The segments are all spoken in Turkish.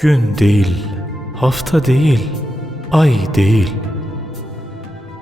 Gün değil, hafta değil, ay değil.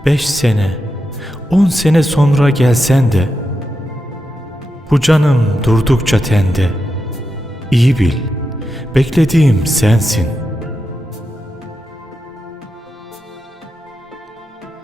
Beş sene, on sene sonra gelsen de, bu canım durdukça tende, iyi bil, beklediğim sensin.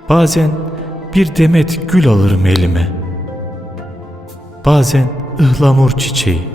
Bazen bir demet gül alırım elime. Bazen ıhlamur çiçeği.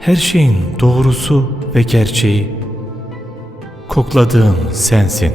Her şeyin doğrusu ve gerçeği kokladığım sensin.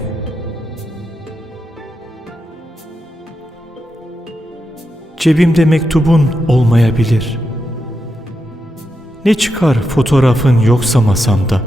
Cebimde mektubun olmayabilir. Ne çıkar fotoğrafın yoksa masamda.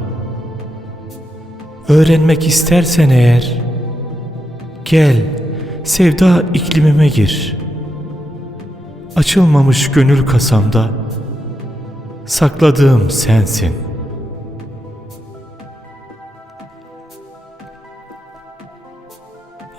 Öğrenmek istersen eğer gel sevda iklimime gir. Açılmamış gönül kasamda sakladığım sensin.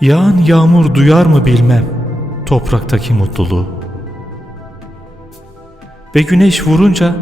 Yağan yağmur duyar mı bilmem topraktaki mutluluğu. Ve güneş vurunca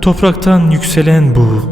topraktan yükselen bu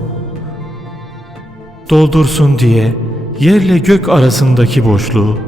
doldursun diye yerle gök arasındaki boşluğu.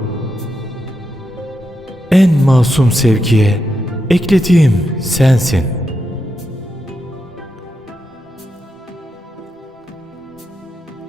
En masum sevgiye eklediğim sensin.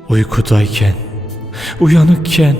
Uykudayken, uyanıkken,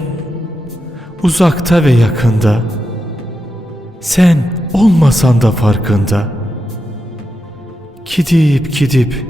uzakta ve yakında, sen olmasan da farkında. Gidip gidip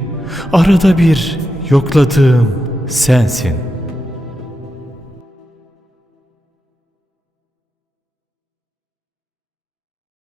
arada bir yokladığım sensin.